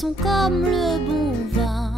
sont comme le bon vin.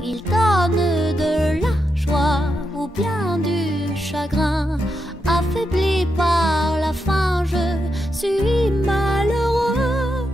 Ils donnent de la joie ou bien du chagrin. Affaibli par la faim, je suis malheureux.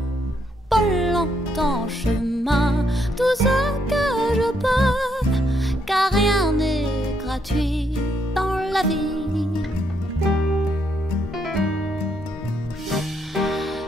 Pas longtemps chemin, tout ce que je peux, car rien n'est gratuit dans la vie.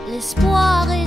L'espoir est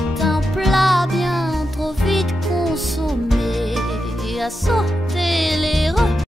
So.